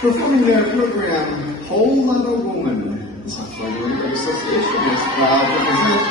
Performing their program, Whole Lotta Woman, the South Association is proud to present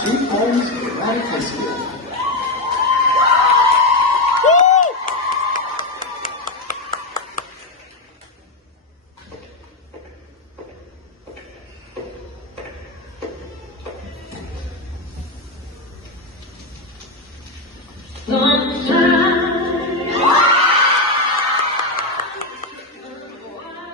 G. Holmes Braddock High School.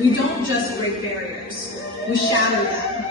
We don't just break barriers, we shatter them.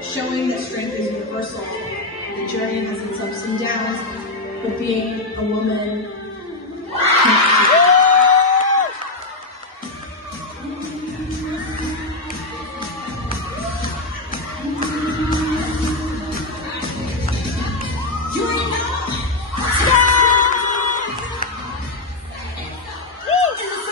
Showing that strength is universal. The journey has its ups and downs, but being a woman